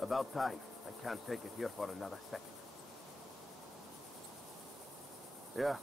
About time. I can't take it here for another second. Yeah.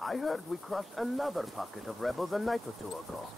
I heard we crushed another pocket of rebels a night or two ago.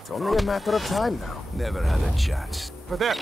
It's only a matter of time now. Never had a chance. For there.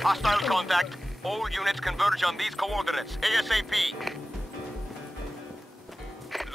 Hostile contact. All units converge on these coordinates, ASAP.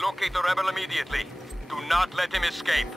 Locate the rebel immediately. Do not let him escape.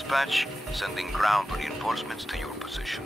Dispatch, sending ground reinforcements to your position.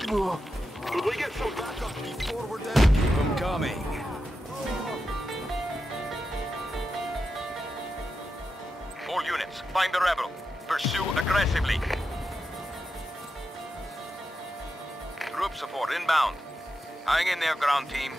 Could we get some backup before we're dead? Keep 'em coming. All units, find the rebel. Pursue aggressively. Group support inbound. Hang in there, ground team.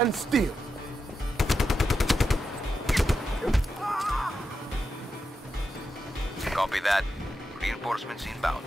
Stand still. Copy that. Reinforcements inbound.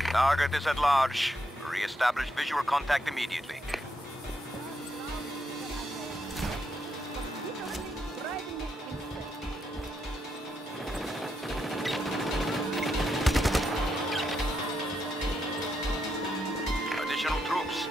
Target is at large. Re-establish visual contact immediately.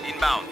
Inbound.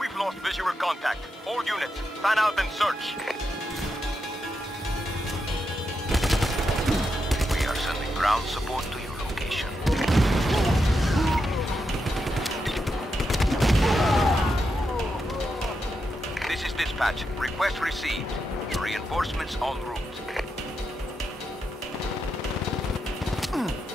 We've lost visual contact. All units, fan out and search. We are sending ground support to your location. This is dispatch. Request received. Reinforcements en route.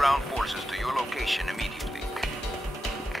Sending additional ground forces to your location immediately.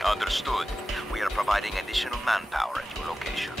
Understood. We are providing additional manpower at your location.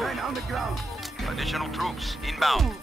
Man on the ground. Additional troops inbound.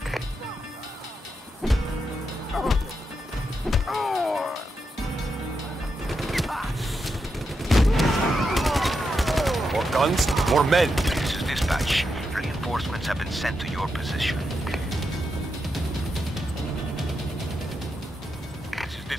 More guns, more men. This is dispatch. Reinforcements have been sent to your position.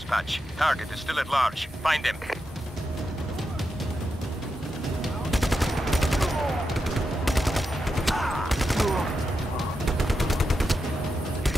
Dispatch. Target is still at large. Find him.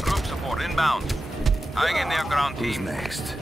Group support inbound. Hang in there, ground Who's team. next?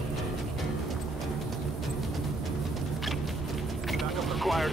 Backup required.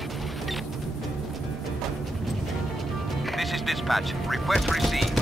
This is dispatch. Request received.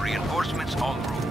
Reinforcements en route.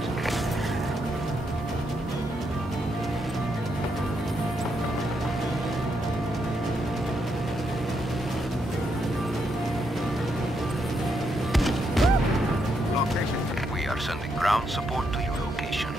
Location.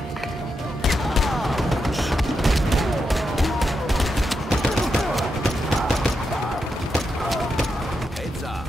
Heads up.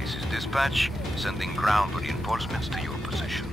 This is dispatch, sending ground reinforcements to your position.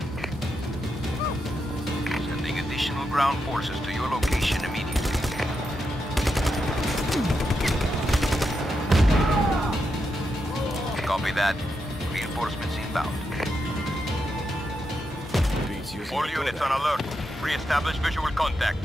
Ground forces to your location immediately. Copy that. Reinforcements inbound. All units on alert. Re-establish visual contact.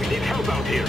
We need help out here.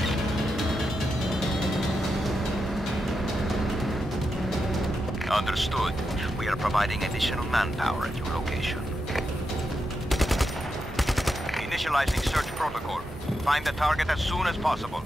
Understood. We are providing additional manpower at your location. Initializing search protocol. Find the target as soon as possible.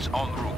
Reinforcements en route.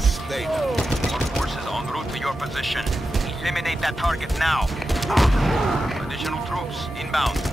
Stay down. More forces en route to your position. Eliminate that target now. Additional troops inbound.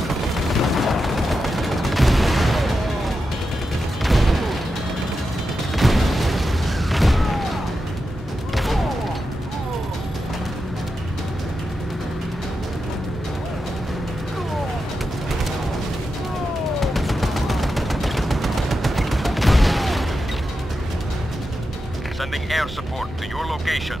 Location.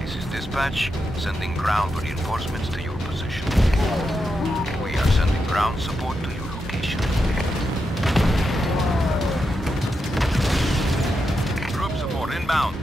This is dispatch, sending ground reinforcements to your position. We are sending ground support to your location. Group support inbound.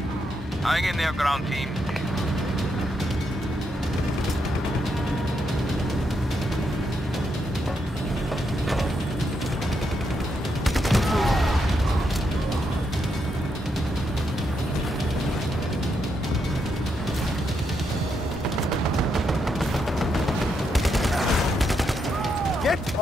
Hang in there, ground team.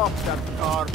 Get off that car!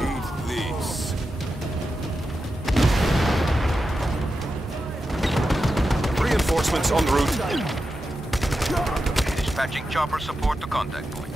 Eat this. Reinforcements en route. Dispatching chopper support to contact point.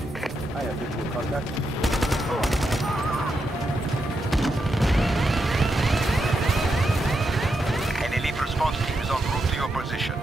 I have visual contact. An elite response team is en route to your position.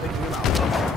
Taking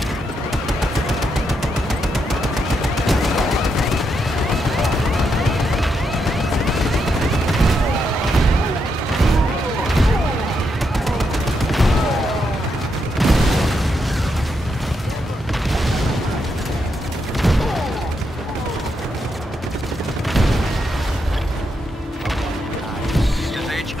HQ.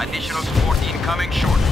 Additional support incoming shortly.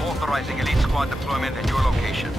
Authorizing elite squad deployment at your location.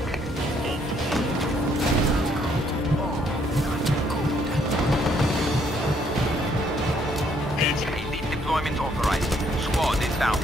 Elite deployment authorized. Squad is down.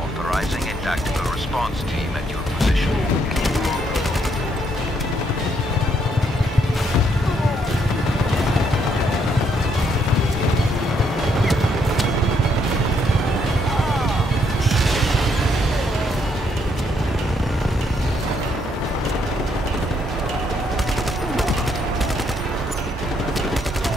Authorizing a tactical response team at your position.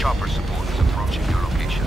Chopper support is approaching your location.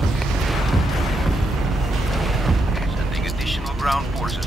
Sending additional ground forces